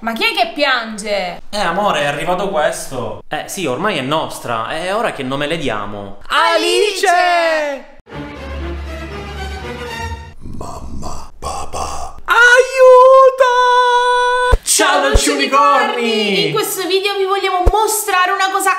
Ma chi è che piange? Eh, amore, è arrivato questo. Eh, sì, ormai è nostra. È ora che nome le diamo. Alice! Mamma, papà. Aiuto! Ciao, dolci unicorni! In questo video vi vogliamo mostrare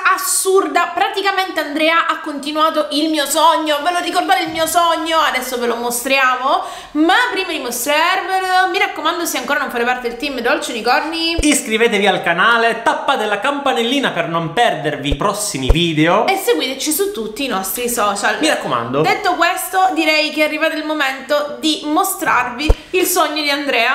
cosa assurda. Praticamente Andrea ha continuato il mio sogno. Ve lo ricordate il mio sogno? Adesso ve lo mostriamo. Ma prima di mostrarvelo, mi raccomando, se ancora non fate parte del team Dolci Unicorni, Iscrivetevi al canale, tappate la campanellina per non perdervi i prossimi video. e seguiteci su tutti i nostri social. Mi raccomando. Detto questo, direi che è arrivato il momento di mostrarvi il sogno di Andrea.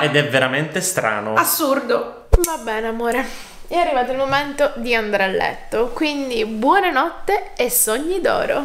Ed è veramente strano. Assurdo. Va bene, amore. È arrivato il momento di andare a letto, quindi buonanotte e sogni d'oro.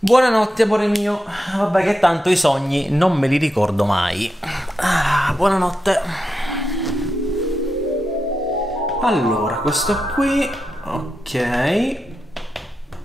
Buonanotte, amore mio. Vabbè, che tanto i sogni non me li ricordo mai. Ah, buonanotte. Allora, questo qui. Ok.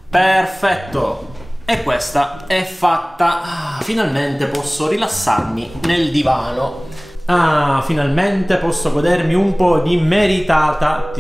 Perfetto. E questa è fatta. Ah, finalmente posso rilassarmi nel divano. Ah, finalmente posso godermi un po' di meritata.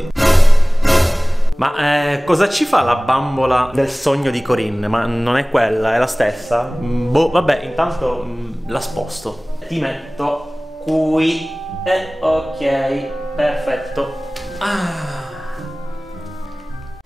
ma eh, cosa ci fa la bambola del sogno di Corinne? Ma non è quella, è la stessa? Mm, Boh, vabbè, intanto mm, la sposto. Ti metto qui. E ok, perfetto. Ah.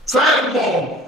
Fermo!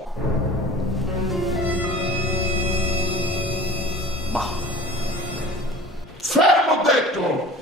Bah. Fermo ho detto!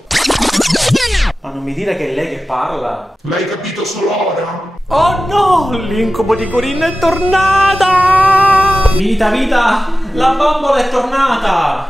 Ma non mi dire che è lei che parla? L'hai capito solo ora? Oh no! L'incubo di Corinne è tornata! Vita, vita! La bambola è tornata!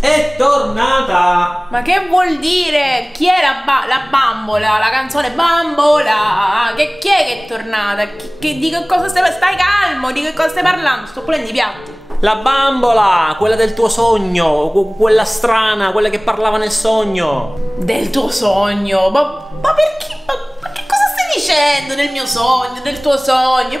È tornata! Ma che vuol dire? Chi è la, ba- la bambola? La canzone bambola? Che, chi è che è tornata? Chi- che- di che cosa stai Stai calmo, di che cosa stai parlando? Sto pulendo i piatti. La bambola! Quella del tuo sogno! que- Quella strana, quella che parlava nel sogno! Del tuo sogno? Ma, ma perché? Ma, ma che cosa stai dicendo del mio sogno? Del tuo sogno?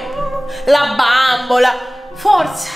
La bambola? Forza,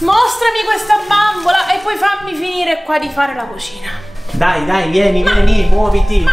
mostrami questa bambola e poi fammi finire qua di fare la cucina. Dai, dai, vieni, vieni, muoviti!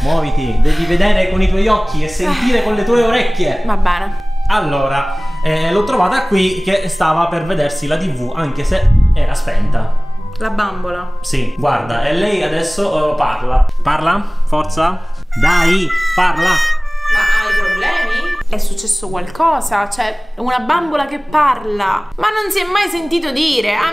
Muoviti, devi vedere con i tuoi occhi e sentire con le tue orecchie! Va bene. Allora, eh, l'ho trovata qui che stava per vedersi la tv, anche se era spenta. La bambola. Sì, guarda, e lei adesso eh, parla. Parla? Forza? Dai, parla! Ma hai problemi? È successo qualcosa? Cioè, una bambola che parla. Ma non si è mai sentito dire, a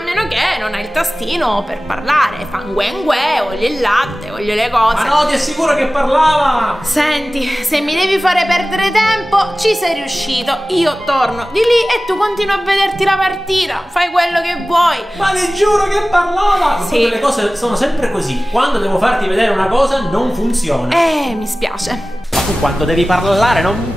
meno che non hai il tastino per parlare. Fa un gue gue, voglio il latte, voglio le cose. Ma no, ti assicuro che parlava! Senti, se mi devi fare perdere tempo, ci sei riuscito. Io torno di lì e tu continui a vederti la partita. Fai quello che vuoi. Ma ti giuro che parlava! Sì. Tutte le cose sono sempre così. Quando devo farti vedere una cosa non funziona. Eh, mi spiace. Ma tu quando devi parlare non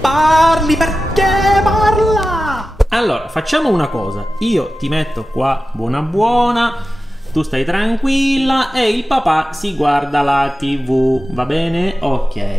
parli perché parla! Allora, facciamo una cosa. Io ti metto qua buona buona, tu stai tranquilla e il papà si guarda la tv, va bene? Ok.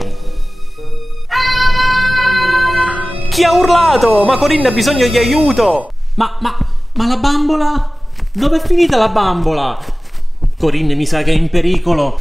Chi ha urlato? Ma Corinne ha bisogno di aiuto! Ma, ma, ma la bambola? Dove è finita la bambola? Corinne mi sa che è in pericolo.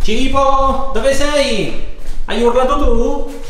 Cipo, dove sei? Hai urlato tu?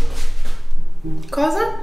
Cosa?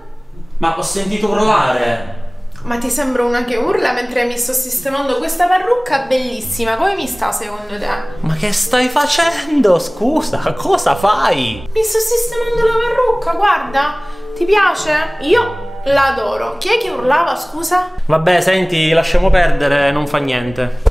Ma ho sentito urlare. Ma ti sembra una che urla mentre mi sto sistemando questa parrucca bellissima? Come mi sta secondo te? Ma che stai facendo? Scusa, cosa fai? Mi sto sistemando la parrucca, guarda. Ti piace? Io l'adoro. Chi è che urlava, scusa? Vabbè, senti, lasciamo perdere, non fa niente.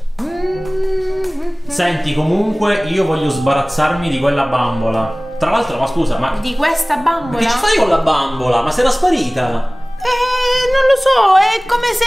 Senti, comunque io voglio sbarazzarmi di quella bambola. Tra l'altro, ma scusa, ma Di questa ma bambola? che ci fai con la bambola? Ma se era sparita? Eh, non lo so, è come se...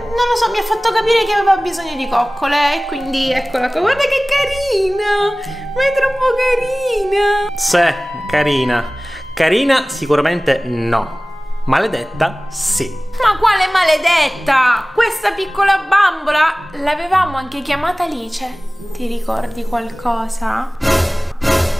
Non lo so, mi ha fatto capire che aveva bisogno di coccole e quindi eccola qua. Guarda che carina! Ma è troppo carina! Sì, carina. Carina sicuramente no. Maledetta sì. Ma quale maledetta! Questa piccola bambola l'avevamo anche chiamata Alice. Ti ricordi qualcosa?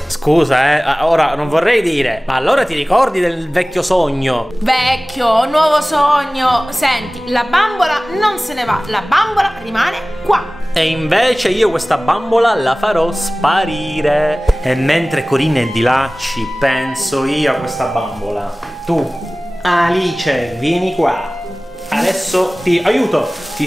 Scusa, eh, ora non vorrei dire, ma allora ti ricordi del vecchio sogno? Vecchio, nuovo sogno. Senti, la bambola non se ne va, la bambola rimane qua. E invece io questa bambola la farò sparire. E mentre Corinne è di là, ci penso io a questa bambola. Tu, Alice, vieni qua. Adesso ti aiuto, ti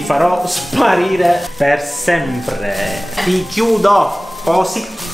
farò sparire per sempre. Ti chiudo così.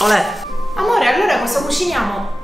Olè. Amore, allora cosa cuciniamo?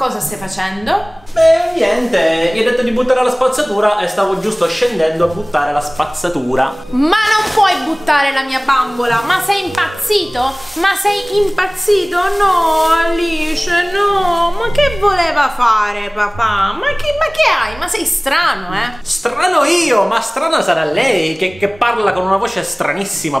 Cosa stai facendo? Beh, niente, gli ho detto di buttare la spazzatura e stavo giusto scendendo a buttare la spazzatura. Ma non puoi buttare la mia bambola! Ma sei impazzito? Ma sei impazzito? No, Alice, no! Ma che voleva fare papà? Ma che, ma che hai? Ma sei strano, eh? Strano io, ma strana sarà lei che, che parla con una voce stranissima,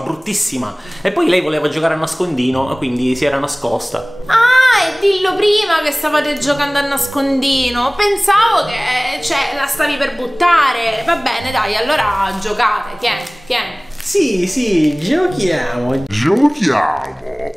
bruttissima. E poi lei voleva giocare a nascondino, quindi si era nascosta. Ah, e dillo prima che stavate giocando a nascondino. Pensavo che, cioè, la stavi per buttare. Va bene, dai, allora giocate. Tieni, tieni. Sì, sì, giochiamo. Giochiamo.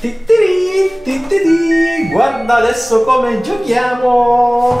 Tittiri, tittiri, guarda adesso come giochiamo.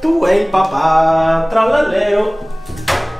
Tu e il papà, trallalleo,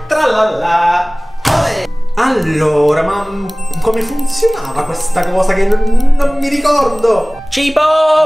trallallà. Olè. Allora, ma come funzionava questa cosa che non, non mi ricordo? Cibo,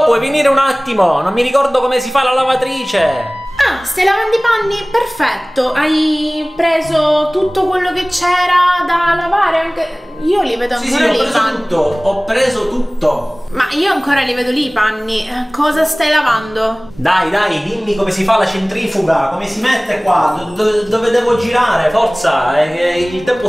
puoi venire un attimo, non mi ricordo come si fa la lavatrice. Ah, stai lavando i panni? Perfetto. Hai preso tutto quello che c'era da lavare? Anche io li vedo Sì, ancora sì, ho lì i preso panni. tutto, ho preso tutto. Ma io ancora li vedo lì i panni. Eh, Cosa stai lavando? Dai, dai, dimmi come si fa la centrifuga, come si mette qua, do- do- dove devo girare, forza, eh, il tempo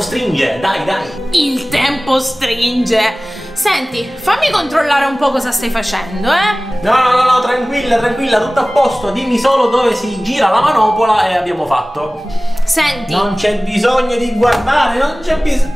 stringe, dai, dai. Il tempo stringe. Senti, fammi controllare un po' cosa stai facendo, eh? No, no, no, no, tranquilla, tranquilla, tutto a posto, dimmi solo dove si gira la manopola e abbiamo fatto. Senti. Non c'è bisogno di guardare, non c'è bisogno...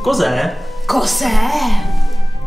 Cos'è? Cos'è?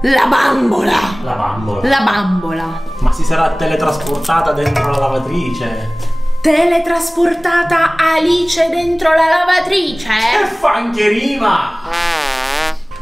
La bambola. La bambola. La bambola. Ma si sarà teletrasportata dentro la lavatrice? Teletrasportata Alice dentro la lavatrice? Che fa anche rima!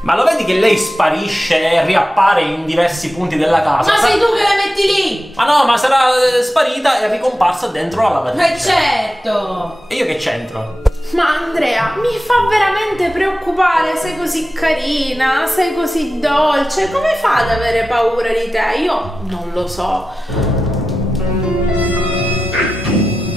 Ma lo vedi che lei sparisce e riappare in diversi punti della casa? Ma Sa- sei tu che la metti lì? Ma no, ma sarà eh, sparita e ricomparsa dentro la lavatrice. Eh certo! E io che c'entro? Ma Andrea, mi fa veramente preoccupare, sei così carina, sei così dolce, come fa ad avere paura di te? Io non lo so.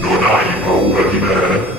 Non hai paura di me.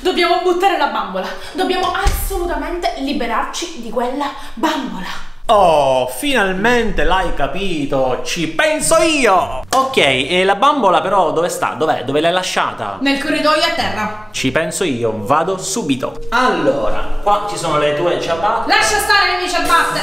Dobbiamo buttare la bambola, dobbiamo assolutamente liberarci di quella bambola. Oh, finalmente l'hai capito! Ci penso io! Ok, e la bambola però dove sta? Dov'è? Dove l'hai lasciata? Nel corridoio a terra. Ci penso io, vado subito. Allora, qua ci sono le tue ciabatte. Lascia stare le mie ciabatte.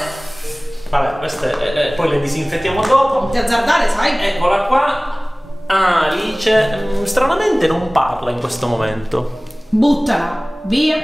Vabbè, queste eh, eh, poi le disinfettiamo dopo. Ti azzardare, sai? Eccola qua. Ah, Alice, mm, stranamente non parla in questo momento. Buttala, via,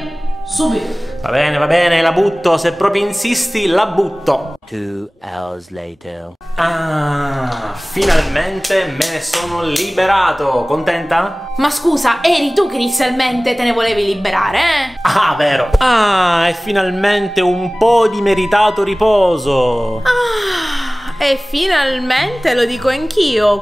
subito. Va bene, va bene, la butto. Se proprio insisti, la butto. Two hours later. Ah, finalmente me ne sono liberato. Contenta? Ma scusa, eri tu che inizialmente te ne volevi liberare, eh? Ah, vero. Ah, e finalmente un po' di meritato riposo. Ah, e finalmente, lo dico anch'io,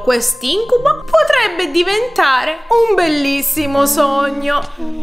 quest'incubo potrebbe diventare un bellissimo sogno.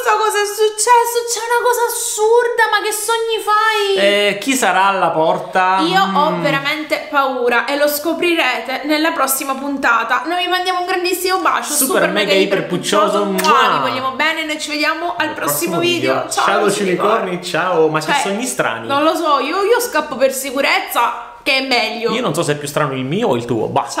Visto cosa è successo? C'è una cosa assurda, ma che sogni fai? E chi sarà alla porta? Io ho Mm. veramente paura e lo scoprirete nella prossima puntata. Noi vi mandiamo un grandissimo bacio, Super, mega, iper puccioso. Vi vogliamo bene, noi ci vediamo al prossimo, video. Ciao, dolci ciao ciao. Ma Cioè, che sogni strani. Non lo so, io, io scappo per sicurezza, che è meglio. Io non so se è più strano il mio o il tuo. Basta.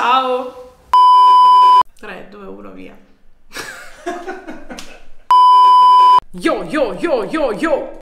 Ciao. 3, 2, 1, via. 哟哟哟哟哟！